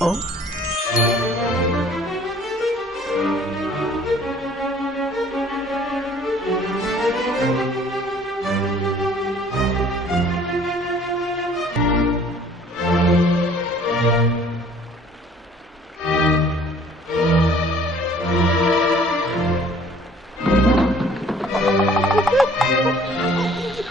Ủa?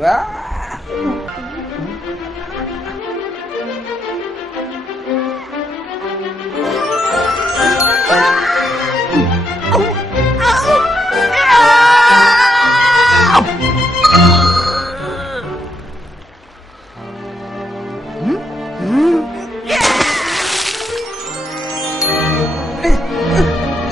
Wow.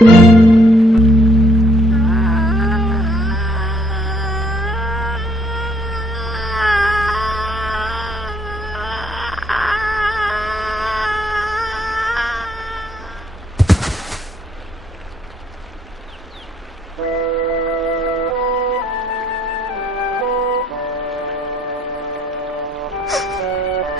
Ha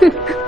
ha ha.